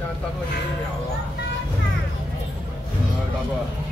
样当做一秒了。啊，大哥。